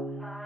we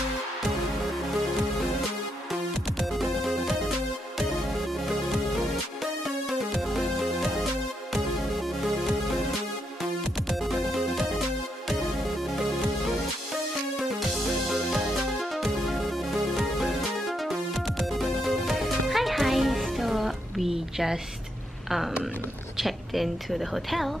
just um, checked into the hotel.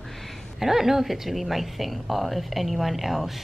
I don't know if it's really my thing or if anyone else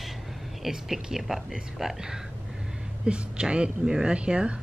is picky about this, but this giant mirror here,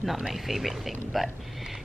not my favorite thing, but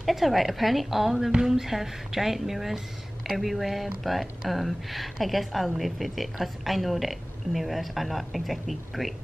it's alright. Apparently all the rooms have giant mirrors everywhere, but um, I guess I'll live with it because I know that mirrors are not exactly great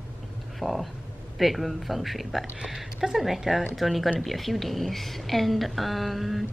for bedroom feng shui but doesn't matter it's only gonna be a few days and um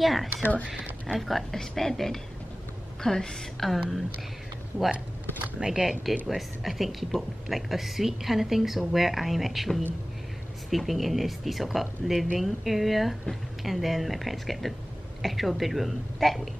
yeah so I've got a spare bed because um what my dad did was I think he booked like a suite kind of thing so where I'm actually sleeping in is the so-called living area and then my parents get the actual bedroom that way.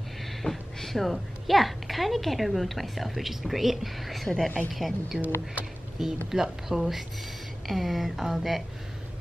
So yeah I kind of get a room to myself which is great so that I can do the blog posts and all that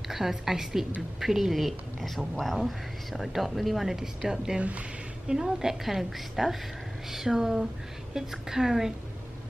because I sleep pretty late as well so I don't really want to disturb them and all that kind of stuff. So it's current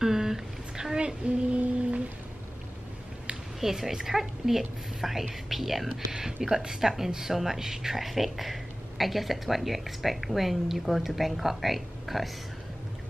um, it's currently okay so it's currently at 5 p.m we got stuck in so much traffic. I guess that's what you expect when you go to Bangkok right? Because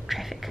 traffic.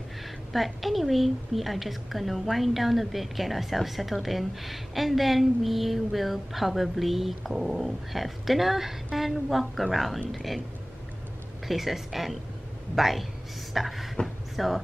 But anyway we are just gonna wind down a bit get ourselves settled in and then we will probably go have dinner and walk around in places and buy stuff. So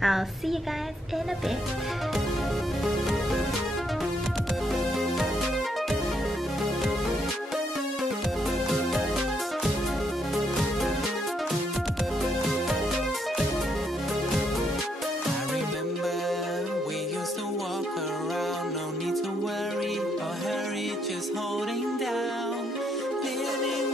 I'll see you guys in a bit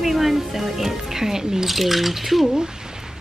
everyone. So it's currently day two.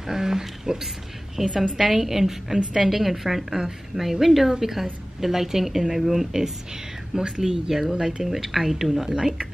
Um whoops. Okay so i'm standing in i'm standing in front of my window because the lighting in my room is mostly yellow lighting which i do not like.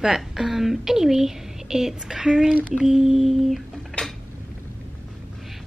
But um anyway it's currently i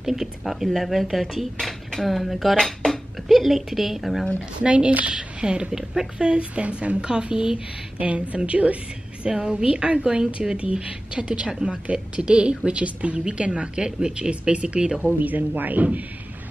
think it's about 11:30. um i got up a bit late today around 9ish had a bit of breakfast then some coffee and some juice so we are going to the Chatuchak market today, which is the weekend market, which is basically the whole reason why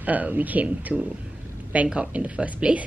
uh, we came to Bangkok in the first place.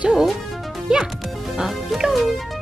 So yeah, off we go!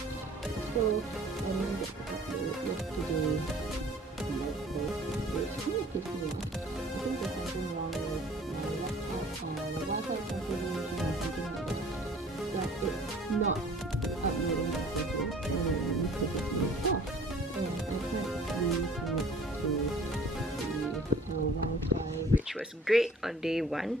Was great on day one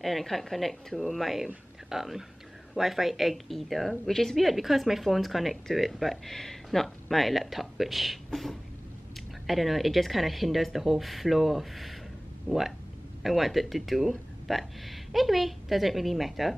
and I can't connect to my um, Wi-Fi egg either which is weird because my phone's connect to it but not my laptop which I don't know it just kind of hinders the whole flow of what I wanted to do. But anyway doesn't really matter.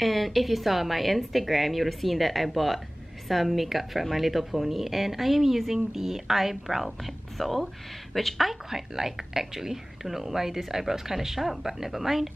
And if you saw my Instagram you would have seen that I bought some makeup from My Little Pony and I am using the eyebrow pencil which I quite like actually. Don't know why this eyebrow is kind of sharp but never mind.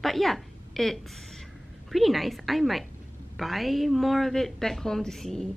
But yeah it's pretty nice. I might buy more of it back home to see.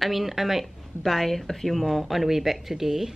I mean I might buy a few more on the way back today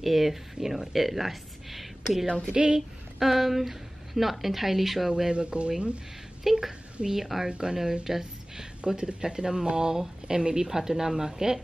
if you know it lasts pretty long today. Um not entirely sure where we're going. I think we are gonna just go to the Platinum Mall and maybe Pratunam Market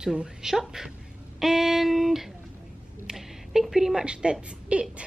to shop. And I think pretty much that's it.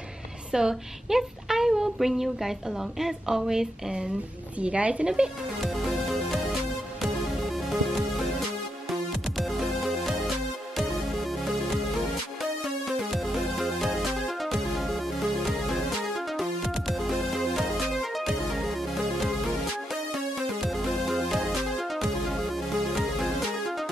So yes I will bring you guys along as always and see you guys in a bit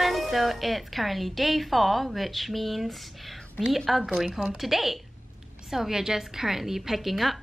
everyone, so it's currently day 4 which means we are going home today. So we are just currently packing up,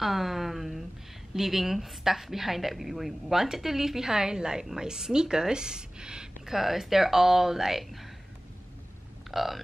um, leaving stuff behind that we wanted to leave behind like my sneakers because they're all like um,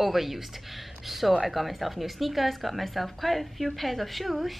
overused. So I got myself new sneakers, got myself quite a few pairs of shoes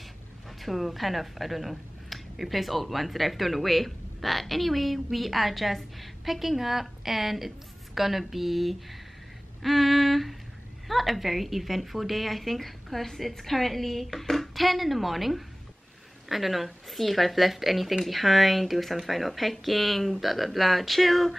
to kind of, I don't know, replace old ones that I've thrown away. But anyway, we are just packing up and it's gonna be mm, not a very eventful day I think because it's currently 10 in the morning. I don't know, see if I've left anything behind, do some final packing, blah blah blah, chill,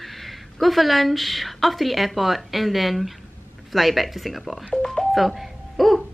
go for lunch, off to the airport and then fly back to Singapore. So, oh,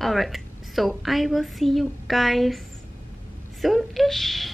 alright, so I will see you guys soon-ish.